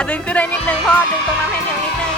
อะดึงขึ้นได้นิดนึงพ่อดึงตรงนั้นให้เหนียวนิดนึง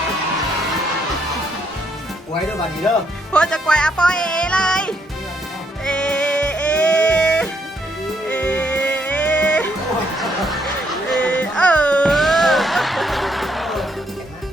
ไว้เด้อบัดนี้เด้อพ่อจะกวายอะพ่อเอเลยเอเอเอเอเออ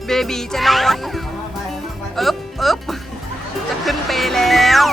เบบีจะนอนอึ๊บอึ๊บจะขึ้นเปรย์แล้ว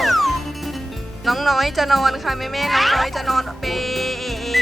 น้องน้อยจะนอนค่ะแม่แม่น้องน้อยจะนอนเปรย์เอเอ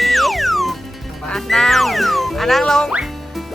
อะนั่งอะนั่งลง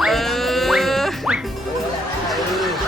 เออ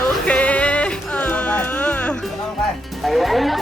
โอเค เออ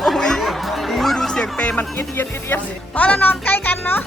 โอ้ยอู้ดูเสียงเปรย์มันเอียดเอียดเอียดเอียดพอเรานอนใกล้กันเนาะ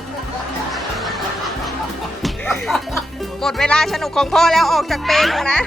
หมดเวลาสนุกของพ่อแล้วออกจากเปรย์หนูนะ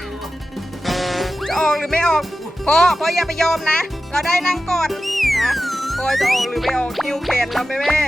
จะออกหรือไม่ออก พ่อ พ่ออย่าไปยอมนะ เราได้นั่งก่อนนะ พ่อจะออกหรือไม่ออกคิวแขนเราไหมแม่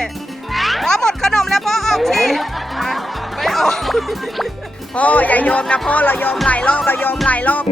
พ่อหมดขนมแล้วพ่อออกสิอะไม่ออก พ่ออย่ายอมนะพ่อเรายอมหลายรอบเรายอมหลายรอบ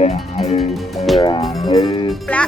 แล้ว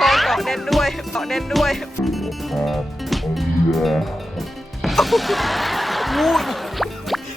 พ่อเกาะแน่นด้วยเกาะแน่นด้วย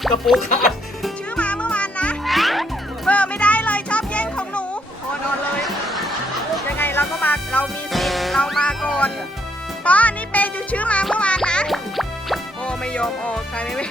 กระโปรงขาดชื่อมาเมื่อวานนะเบอร์ไม่ได้เลยชอบแย่งของหนูพอนอนเลย ยังไงเราก็มาเรามีสิทธิ์เรามาก่อนป้อนี่เปย์จูชื่อมาเมื่อวานนะพ่อ ไม่ยอมออกใครไม่ไม่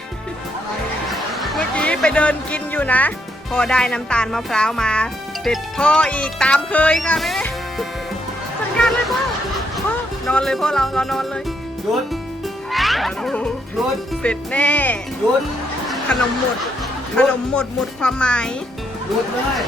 เมื่อกี้ไปเดินกินอยู่นะ พอได้น้ำตาลมะพร้าวมาติดพ่ออีกตามเคยค่ะแม่จัดการเลยพ่อพ่อนอนเลยพ่อเราเรานอนเลยหยุดหยุดเสร็จแน่หยุดขนมหมดขนมหมดหมดความหมายหยุดเลย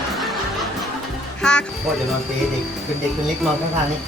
ถ้าพ่อจะนอนเปรย์เด็กเป็นเด็กเป็นเล็กนอนข้างๆนี้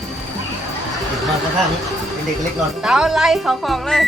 เด็กนอนข้างๆนี้ เด็กเล็กนอนเต้าไล่เขาของเลย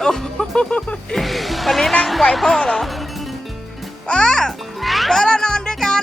โอ้โหวันนี้นั่งไหวพ่อเหรอป้าป้าเรานอนด้วยกัน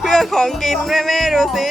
เพื่อของกินแม่แม่ดูสิ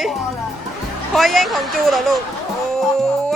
พ่อแย่งของจูเหรอลูก โอ้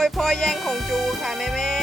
ยพ่อแย่งของจูค่ะแม่แม่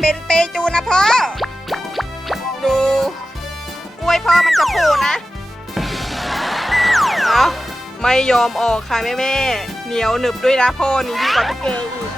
เป็นเปจูนะพ่อ ดูกล้วยพ่อมันจะโผล่นะ เอา ไม่ยอมออกค่ะแม่แม่ๆเหนียวหนึบด้วยนะพ่อนี่ดีกว่าที่เกยอีก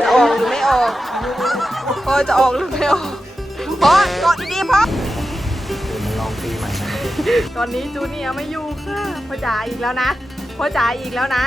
จะออกหรือไม่ออกพ่อจะออกหรือไม่ออกพ่อกอดดีๆพ่อมันลองปีใหม่นะตอนนี้จูเนียร์ไม่อยู่ค่ะพ่อจ๋าอีกแล้วนะพ่อจ๋าอีกแล้วนะ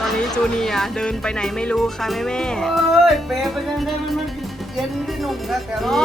ตอนนี้จูเนียร์เดินไปไหนไม่รู้ค่ะแม่แม่เอ้ยเปรย์ไปยังไงมันมันเย็นที่หนุ่มครับแต่เนา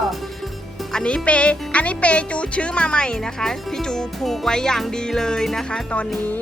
ะๆ อันนี้เป อันนี้เปจูชื่อมาใหม่นะคะ พี่จูผูกไว้อย่างดีเลยนะคะ ตอนนี้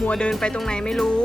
มัวเดินไปตรงไหนไม่รู้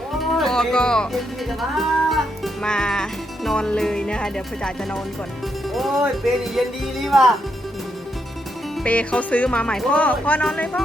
พ่อก็เย็นที่จะมามานอนเลยนะคะ เดี๋ยวพ่อจ๋าจะนอนก่อน โอ้ยเปรย์นี่เย็นดีนี่ว่ะเปเขาซื้อมาใหม่พ่อพ่อนอนเลยพ่อ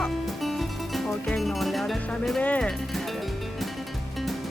พ่อแกล้งนอนแล้วนะคะแม่แม่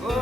โอ้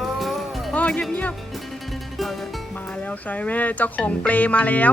ยพ่อเงียบๆเราจะมาแล้วค่ะแม่เจ้าของเปลมาแล้ว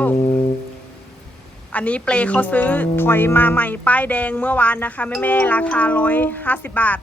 อันนี้เปลเขาซื้อถอยมาใหม่ป้ายแดงเมื่อวานนะคะแม่แม่ๆราคาร้อยห้าสิบบาท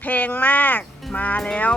แพงมากมาแล้ว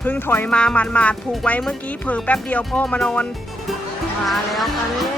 เพิ่งถอยมามันมาดๆผูกไว้เมื่อกี้เผลอแป๊บเดียวพ่อมานอน มาแล้วค่ะแม่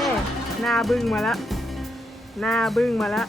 หน้าบึ้งมาแล้วหน้าบึ้งมาแล้ว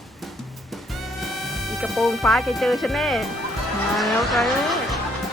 อีกกระโปรงฟ้าแกเจอฉันแน่มาแล้วไก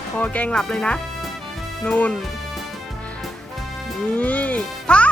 พอแกล้งหลับเลยนะ นู่นนี่พ่อ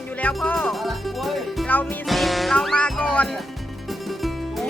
เราก็มาก่อนอยู่แล้วพ่อโอ้ยเรามีสิทธิ์เรามาก่อนโอ้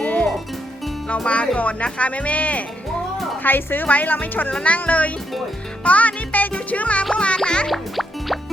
เรามาก่อนนะคะแม่แม่โอ้ๆใครซื้อไว้เราไม่ชนเรานั่งเลยโอ้ยพ่อนี่เปย์อยู่ชื่อมาเมื่อวานนะ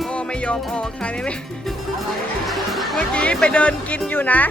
โอ้ไม่ยอมออกค่ะแม่แม่เมื่อกี้ไปเดินกินอยู่นะ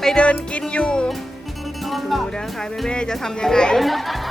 ไปเดินกินอยู่ดูนะคะแม่แม่ๆจะทำยังไง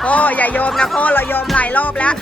พ่ออย่ายอมนะพ่อเรายอมหลายรอบแล้ว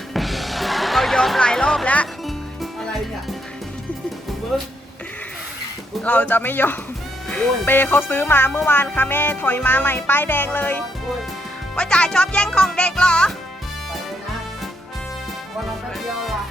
เรายอมหลายรอบแล้วอะไรเนี่ย เบิ้งเราจะไม่ยอมโอ้ยเปย์เขาซื้อมาเมื่อวานค่ะแม่ถอยมาใหม่ป้ายแดงเลยโอ้ยว่าจ่ายชอบแย่งของเด็กเหรอไปเลยนะวันนั้นแป๊บเดียวล่ะ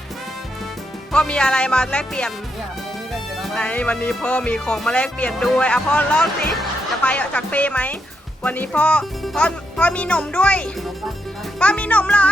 พ่อมีอะไรมาแลกเปลี่ยนเนี่ยตรงนี้ได้เสร็จแล้วไหนนะวันนี้พ่อมีของมาแลกเปลี่ยนด้วยอะพ่อลองสิจะไปจากเปย์ไหมวันนี้พ่อพ่อพ่อมีหนมด้วยพ่อมีหนมเหรอ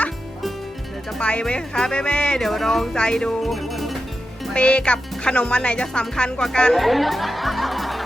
เดี๋ยวจะไปไหมคะแม่แม่ๆเดี๋ยวลองใจดู เปย์กับขนมอันไหนจะสำคัญกว่ากัน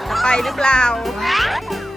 จะไปหรือเปล่า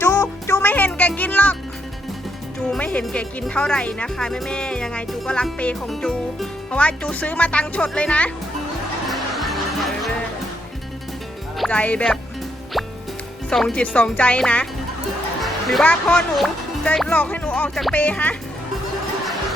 จูจูไม่เห็นแกกินหรอก จูไม่เห็นแกกินเท่าไหร่นะคะแม่แม่ๆยังไงจูก็รักเปของจู เพราะว่าจูซื้อมาตังค์ชดเลยนะ ใจแบบสองจิตสองใจนะ หรือว่าพ่อหนูจะหลอกให้หนูออกจากเปฮะ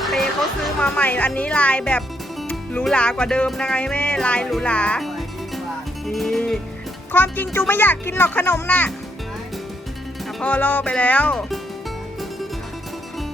เปเขาซื้อมาใหม่อันนี้ลายแบบ หรูหรากว่าเดิมนะคะแม่ลายหรูหรานี่ความจริงจูไม่อยากกินหรอกขนมน่ะอะพ่อล่อไปแล้ว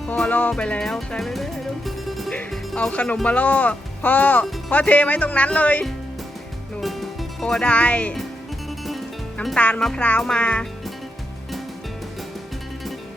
พ่อล่อไปแล้วใช่ไหมแม่ลูกเอาขนมมาล่อพ่อพ่อเทไว้ตรงนั้นเลยนู่นพ่อได้น้ำตาลมะพร้าวมา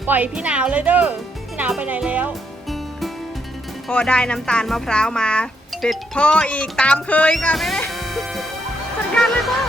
ปล่อยพี่หนาวเลยเด้อพี่หนาวไปไหนแล้ว พ่อได้น้ำตาลมะพร้าวมา เสร็จพ่ออีกตามเคยค่ะแม่จัดการเลยพ่อ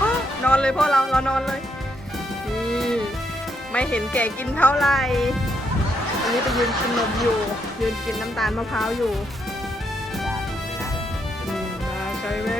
พ่อนอนเลยพ่อเราเรานอนเลยนี่ไม่เห็นแก่กินเท่าไหร่อันนี้ไปยืนกินนมอยู่ยืนกินน้ำตาลมะพร้าวอยู่นี่มาใช่ไหม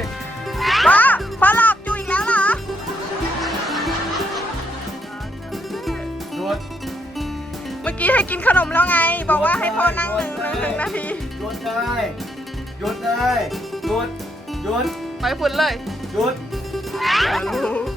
พ่อพ่อหลอกจูอีกแล้วเหรอหยุดเมื่อกี้ให้กินขนมแล้วไง บอกว่าให้พ่อนั่งหนึ่งหนึ่งหนึ่งนาทีหยุดเลย หยุดเลยหยุดหยุดไปฝุ่นเลย หยุด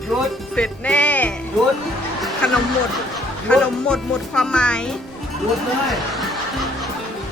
หยุดเสร็จแน่ หยุดขนมหมด ขนมหมดหมดความหมายหยุดเลย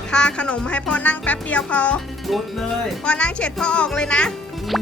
ค่าขนมให้พ่อนั่งแป๊บเดียวพอหยุดเลยพ่อนั่งเฉดพ่อออกเลยนะอื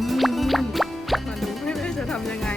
มมาดูไม่ไม่จะทำยังไง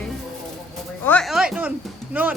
โอ้ยเอ้ยนุ่นนุ่น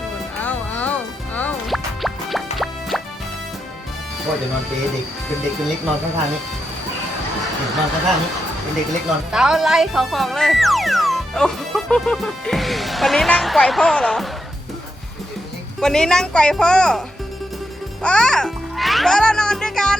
นุ่นเอาเอาเอา พ่อจะนอนเปรย์เด็กเป็นเด็กเป็นเล็กนอนข้างๆนี้เด็กนอนข้างๆนี้เป็นเด็กเล็กนอน เต้าไล่เขาของเลยโอ้โหวันนี้นั่งไกวพ่อเหรอ วันนี้นั่งไกวพ่อพ่อพ่อเรานอนด้วยกัน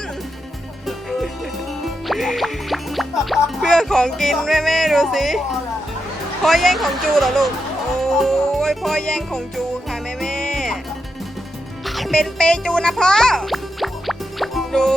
เพื่อของกินแม่แม่ดูสิ พ่อแย่งของจูเหรอลูก โอ้ยพ่อแย่งของจูค่ะแม่แม่เป็นเปจูนะพ่อ ดู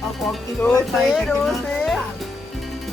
เอาของกินดูไปสิจะกิดูนนอนสิ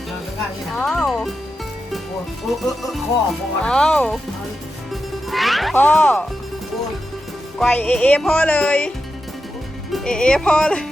นอนข้างๆนี้เอาโอ้โอ้เออเออข้อหมดเอาพ่อโอ้ยไกวเอเอพ่อเลย เอเอพ่อเลย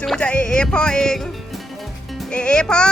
จูจะเอเอพ่อเอง เอเอพ่อ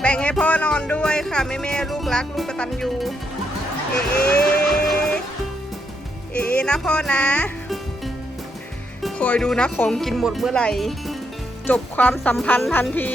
แบ่งให้พ่อนอนด้วยค่ะแม่แม่ๆลูกรักลูกกตัญญูเอ เอเอเอนะพ่อนะ คอยดูนะของกินหมดเมื่อไหร่ จบความสัมพันธ์ทันที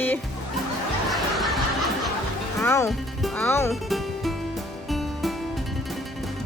เอาเอา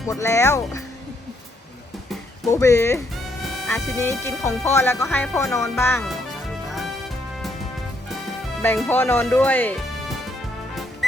หมดแล้ว โบเบอาทีนี้กินของพ่อแล้วก็ให้พ่อนอนบ้าง แบ่งพ่อนอนด้วย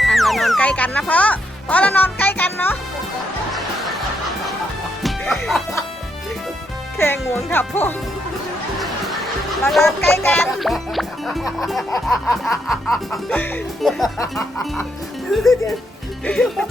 อะเรานอนใกล้กันนะพ่อ พ่อเรานอนใกล้กันเนาะแค่งวงครับพ่อเรานอนใกล้กัน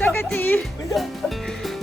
จักรจี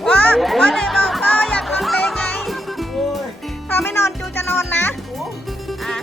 ว่าว่าไหนบอกพ่ออยากนอนเลยไง ถ้าไม่นอนจูจะนอนนะ อะ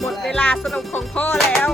หมดเวลาสนุกของพ่อแล้ว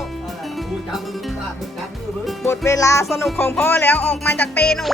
ดเวลาสนุกของพ่อแล้วออกมาจากเปหนู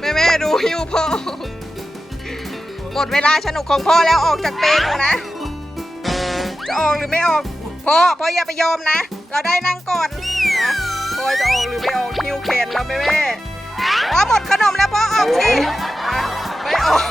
แม่แม่ดูหิวพ่อ หมดเวลาสนุกของพ่อแล้วออกจากเปหนูนะ จะออกหรือไม่ออกพ่อพ่ออย่าไปยอมนะ เราได้นั่งก่อนนะพ่อจะออกหรือไม่ออกหิวแขนเราแม่แม่ๆพ่อหมดขนมแล้วพ่อออกสิไม่ออก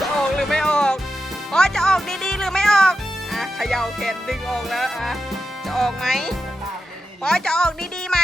จะออกหรือไม่ออกพ่อจะออกดีๆ หรือไม่ออกอะเขย่าแขนดึงออกแล้วอะจะออกไหม พอจะออกดีๆไหม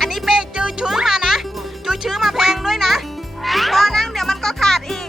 อันนี้เป้จูชื้อมานะ จูชื้อมาแพงด้วยนะพอนั่งเดี๋ยวมันก็ขาดอีก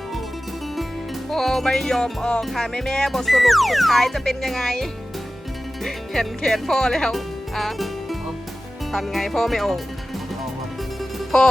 พ่อไม่ยอมออกค่ะแม่แม่บทสรุปสุดท้ายจะเป็นยังไง เห็นเขนพ่อแล้ว อะทำไงพ่อไม่ออก พ่อ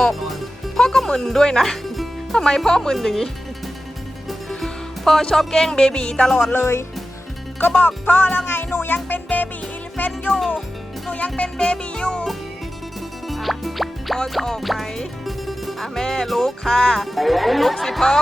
พ่อก็มึนด้วยนะทำไมพ่อมึนอย่างนี้ พ่อชอบแกล้งเบบีตลอดเลย ก็บอกพ่อแล้วไงหนูยังเป็นเบบีอิเลเฟนอยู่ ยังเป็นเบบีอยู่อะพ่อจะออกไหมอะแม่ลุกค่ะ ลุกสิพ่อ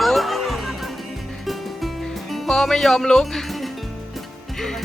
ลุก พ่อไม่ยอมลุก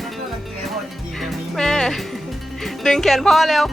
มันก็รังแม่ ดึงแขนพ่อเร็ว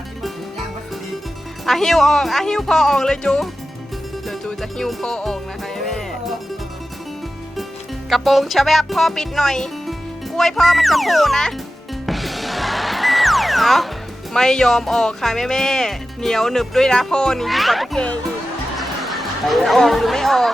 อะหิ้วออก อะหิ้วพ่อออกเลยจู เดี๋ยวจูจะหิ้วพ่อออกนะคะแม่ กระโปรงชะแบบพ่อปิดหน่อย กล้วยพ่อมันจะโผล่นะ เอาไม่ยอมออกค่ะแม่แม่เหนียวหนึบด้วยนะพ่อนี่ดีกว่าตะเกียงอีกจะออกหรือไม่ออก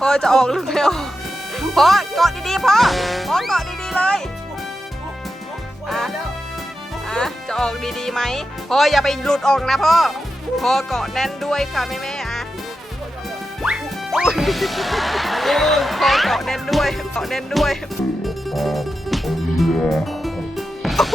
พ่อจะออกหรือไม่ออกพ่อเกาะดีๆพ่อพ่อเกาะดีๆเลยอะอะจะออกดีๆไหมพ่ออย่าไปหลุดออกนะพ่อพ่อเกาะแน่นด้วยค่ะแม่แม่อะพ่อเกาะแน่นด้วยเกาะแน่นด้วย กระ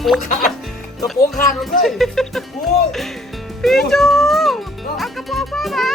โปรงขาดกระโปรงขาดหมดเลยโอ้ยพี่จูเอากระโปรงพ่อมา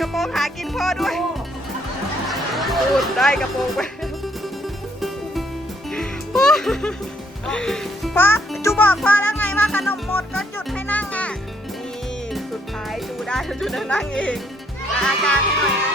กระโปรงหากินพ่อด้วยอุดได้กระโปรงไปพ่อพ่อจูบอกพ่อแล้วไงว่าขนมหมดก็หยุดให้นั่งอะนี่สุดท้ายจูได้จูได้นั่งเองอาการให้หน่อยนะ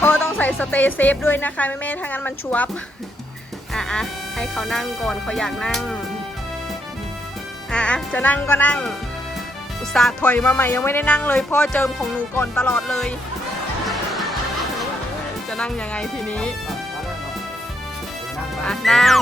พ่อต้องใส่สเตย์เซฟด้วยนะคะแม่แม่ๆถ้างั้นมันชวบอะอะให้เขานั่งก่อนเขาอยากนั่งอะอะจะนั่งก็นั่ง อุตส่าห์ถอยมาใหม่ยังไม่ได้นั่งเลย พ่อเจิมของหนูก่อนตลอดเลย จะนั่งยังไงทีนี้อะนั่ง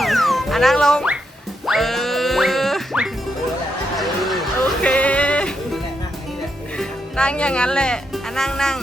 อะนั่งลงเออโอเค นั่งอย่างนั้นแหละอะนั่งนั่ง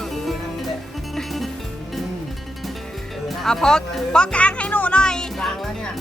อะพ่อพ่อกางให้หนูหน่อย กลางแล้วเนี่ย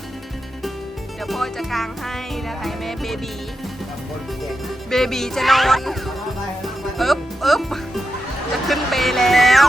เดี๋ยวพ่อจะกางให้นะคะแม่เบบีกับคนแก่เบบีจะนอนเอาไปเอาไปอึ๊บอึ๊บจะขึ้นเปแล้ว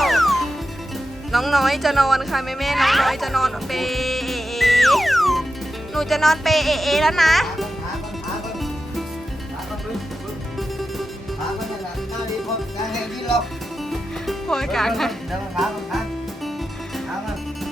น้องน้อยจะนอนค่ะแม่แม่น้องน้อยจะนอนเปเอเอหนูจะนอนเปเอเอแล้วนะ ขาคนขาคนขาคนปึ๊บปึ๊บขาคนนั่นแหละหน้าดีพอกลางแห่งที่เรา พ่อกางให้ เดินขาคนขาขาคน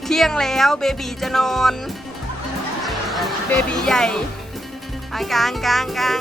เที่ยงแล้วเบบีจะนอน เบบีใหญ่อะกางกลางกลาง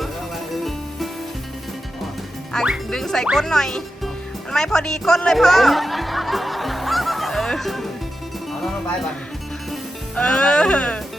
อะดึงใส่ก้นหน่อย มันไม่พอดีก้นเลยพ่อ เออ เอาลงไปก่อนเออ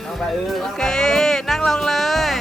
เอาไปเออโอเค นั่งลงเลย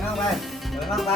เข้าไปเออเข้าไป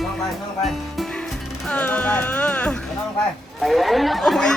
เข้าไปเข้าไป เออเข้าไปโอ้ย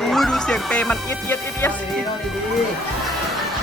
อู้ดูเสียงเปรย์มันเอียดเอียดเอียดเอียดดีนอนดีดี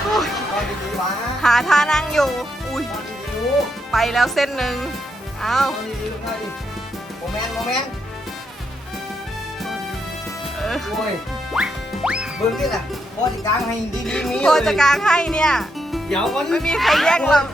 โอ้ยนอนดีดีวะหาท่านั่งอยู่ อุ้ย นอนดีดีลูกไปแล้วเส้นหนึ่งเอานอนดีดีลูกนอนดีโมเมนต์โมเมนต์เออโอ้ยเบิ้งนี่แหละพ่อจะกางให้ดีดีมีพ่อจะกางให้เนี่ย เดี๋ยวก่อนไม่มีใครแย่งหรอก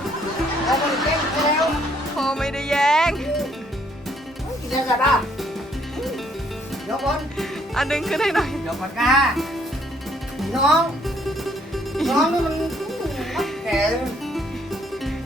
เอามันเล่นแล้ว พ่อไม่ได้แย่ง กินได้กันอะเดี๋ยวก่อนอันดึงขึ้นให้หน่อย เดี๋ยวก่อนกาน้อง น้องนี่มันแก่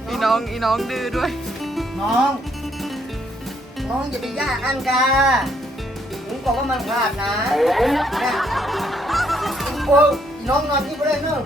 อีน้อง อีน้องดื้อด้วย น้อง น้องอย่าไปย่าอันกาผมบอกว่ามันพลาดนะเนี่ยโอ้ยน้องนอนที่บริเวณนึง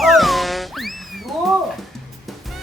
เอ้ยดู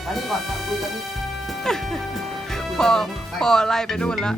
มานี่ก่อนมาคุยกันนี่ พ่อพ่อไล่ไปนู่นละ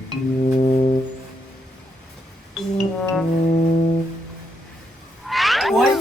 โอ้ย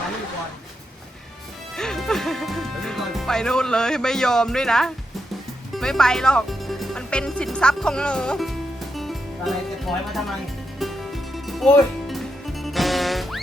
มานี่ก่อนมานี่ก่อนไปนู่นเลยไม่ยอมด้วยนะ ไม่ไปหรอก มันเป็นสินทรัพย์ของหนูอะไรจะปล่อยมาทำไมโอ้ย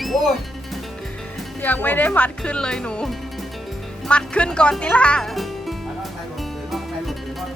โอ้ยยังไม่ได้มัดขึ้นเลยหนู มัดขึ้นก่อนติล่ะ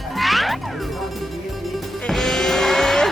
อนอนใครหรือนอนดีดีดีเอ๊ะ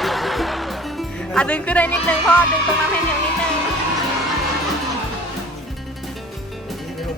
อะดึงขึ้นได้นิดนึงพ่อดึงตรงนั้นให้เนียนิดนึง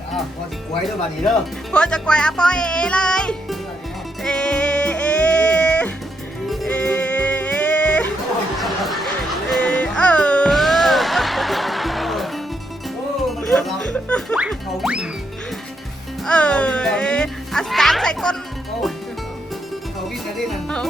อ้าวพอสิกล้วยเด้อบัดนี้เด้อพ่อจะกวายอะพ่อเอเอเลย เอเอเอเอเออโอ้มันเดือดร้อนเขาวิ่งเออเออะสตาร์ทใส่ก้น นได้นั่นเอา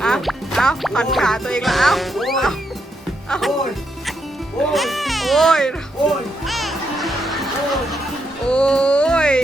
เอาเอาผ่อนขาตัวเองละเอาโอ้ยเอาโอ้ยโอ้ยโอ้ยโอ้ยโอ้ยโอ้ย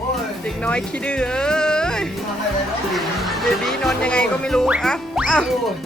โอ้ยเด็กน้อยขี้ดื้อเอ้ยมาให้เลยนะดิเบบี้นอนยังไงก็ไม่รู้อะอะโอ้ย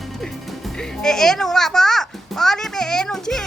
เอเอหนูล่ะพ่อพ่อรีบเอเอหนูชี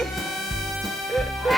เอ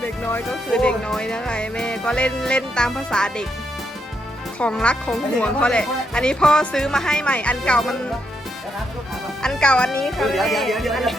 เด็กน้อยก็คือเด็กน้อยนะคะแม่ก็เล่นเล่นตามภาษาเด็ก ของรักของห่วงเขาแหละ อันนี้พ่อซื้อมาให้ใหม่ อันเก่ามัน อันเก่าอันนี้ค่ะเดี๋ยวแม่เดี๋ยวเดี๋ยวเดี๋ยวอัน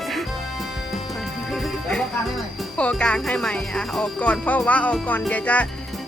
เดี๋ยวพ่อการให้หน่อยโพกลางให้ใหม่อะออกก่อนพ่อบอกว่าออกก่อนเดี๋ยวจะ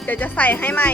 เดี๋ยวจะใส่ให้ใหม่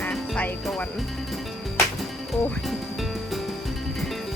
อะใส่ก่อนโอ้ย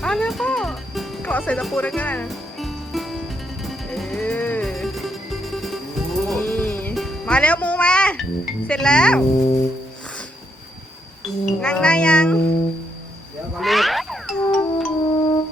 มาเลยพ่อขอใส่ตะปูได้ก็ได้นะเออนี่มาแล้วมูมา เสร็จแล้ว นั่งได้ยัง เดี๋ยวก่อนลูก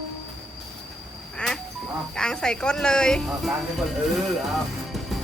อะเอากลางใส่ก้นเลย เอาการให้ก่อนเออเอา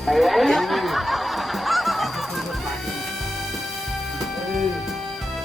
เออเ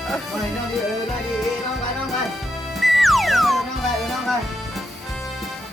อาให้น้องดิเออได้ดิเออน้องไปน้องไปน้องไปเออน้องไป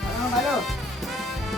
เอาน้องไปลูก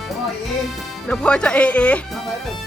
เดี๋ยวพ่อเองเดี๋ยวพ่อจะเอเอน้องไปลูก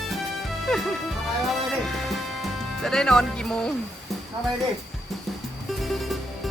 น้องไปน้องไปดิจะได้นอนกี่โมงน้องไปดิน้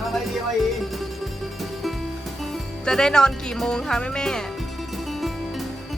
องไปดิเอาเองจะได้นอนกี่โมงคะแม่แม่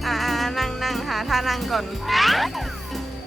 อ่านั่งนั่งหาท่านั่งก่อน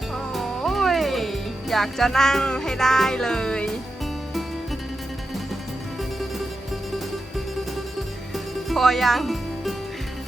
โอ้ย อยากจะนั่งให้ได้เลย พอยัง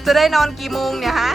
จะได้นอนกี่โมงเนี่ยฮะ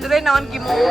จะได้นอนกี่โมง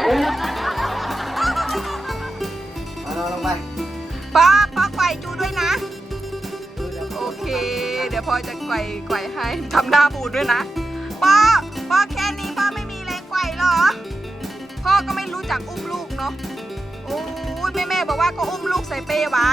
เอนลงไป ป้าป้าไกวจูด้วยนะ โอเค เดี๋ยวพ่อจะไกวไกวให้ทำหน้าบูดด้วยนะป้าป้าแค่นี้ป้าไม่มีแรงไกวหรอ พ่อก็ไม่รู้จักอุ้มลูกเนาะโอ้ยแม่แม่บอกว่าก็อุ้มลูกใส่เปวะ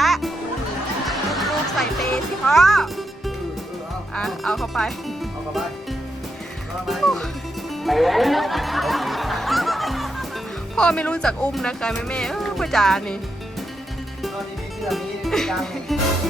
อุ้มลูกใส่เปสิพ่อเออเออเอาอะเอาเข้าไปเอากลับไปเอาไปพ่อไม่รู้จักอุ้มนะคะแม่แม่พ่อจ๋านี่ ตอนนี้มีเสื้อมียัง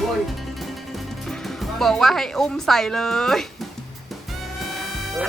โอ้ยบอกว่าให้อุ้มใส่เลย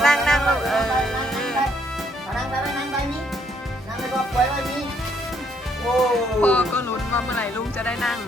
นั่งนั่งลูกเออนั่งไปนั่งไปมีนั่งไปก็ปล่อยไว้มีโอ้พ่อก็ลุ้นว่าเมื่อไหร่ลูกจะได้นั่ง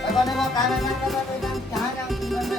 ไปก่อนในบอกการนั่งไปไปนั่งจะหานั่งกินกันไหม